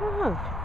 Oh,